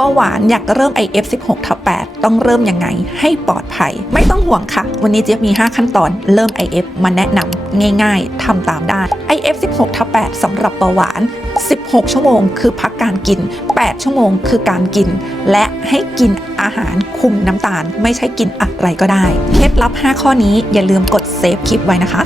เบาหวานอยากเริ่ม IF 16ทับ8ต้องเริ่มยังไงให้ปลอดภัย ไม่ต้องห่วงค่ะ วันนี้เจี๊ยบมี 5 ขั้นตอนเริ่ม IF มาแนะนำง่าย ๆทำตามได้ IF 16ทับ8สำหรับเบาหวาน 16 ชั่วโมง คือพักการกิน 8 ชั่วโมง คือการกิน และให้กินอาหารคุมน้ำตาล ไม่ใช่กินอะไรก็ได้ เคล็ดลับ 5 ข้อนี้อย่าลืมกดเซฟคลิปไว้นะคะ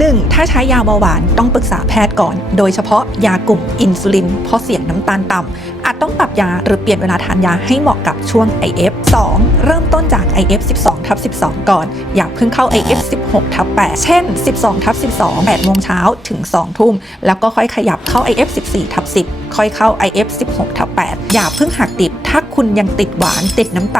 1. ถ้าใช้ยาเบาหวานต้องปรึกษาแพทย์ก่อน โดยเฉพาะยากลุ่มอินซูลิน เพราะเสี่ยงน้ำตาลต่ำอาจต้องปรับยาหรือเปลี่ยนเวลาทานยาให้เหมาะกับช่วง IF 2. เริ่มต้นจาก IF 12ทับ12 ก่อน อย่าเพิ่งเข้า IF 16ทับ8เช่น 12ทับ12 8โมงเช้าถึง 2 ทุ่ม แล้วก็ค่อยขยับเข้า IF 14ทับ10 ค่อยเข้า IF 16ทับ8อย่าเพิ่งหักดิบ ถ้าคุณยังติดหวานติดน้ำต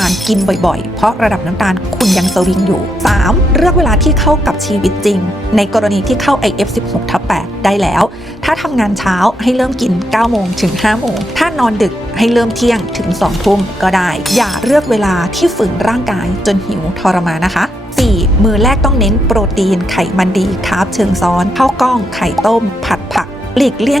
าลกินบ่อยๆ เพราะระดับน้ำตาลคุณยังสวิงอยู่ 3. เลือกเวลาที่เข้ากับชีวิตจริง ในกรณีที่เข้า IF 16ทับ8ได้แล้ว ถ้าทำงานเช้าให้เริ่มกิน 9 โมงถึง 5 โมง ถ้านอนดึกให้เริ่มเที่ยงถึง 2 ทุ่มก็ได้ อย่าเลือกเวลาที่ฝืนร่างกายจนหิวทรมานนะคะ 4. มือแรกต้องเน้นโปรตีนไขมันดีคาร์บเชิงซ้อนข้าวกล้องไข่ต้ม ผัดผัก หลีกเลี่ย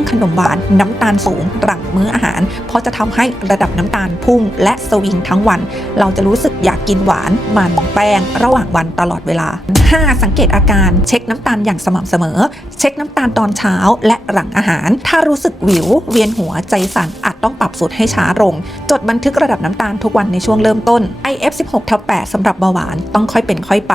งขนมหวานน้ำตาลสูงหลังมื้ออาหาร เพราะจะทำให้ระดับน้ำตาลพุ่ง และสวิงทั้งวัน เราจะรู้สึกอยากกินหวานมันแป้ง ระหว่างวันตลอดเวลา 5. สังเกตอาการเช็คน้ำตาลอย่างสม่ำเสมอ เช็คน้ำตาลตอนเช้าและหลังอาหาร ถ้ารู้สึกหวิว เวียนหัวใจสั่นอาจต้องปรับสูตรให้ช้าลง จดบันทึกระดับน้ำตาลทุกวันในช่วงเริ่มต้น IF 16ทับ8สำหรับเบาหวานต้องค่อยเป็นค่อยไป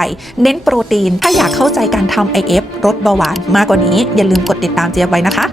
เน้นโปรตีน ถ้าอยากเข้าใจการทำ IF ลดเบาหวานมากกว่านี้อย่าลืมกดติดตามเจี๊ยบไว้นะคะ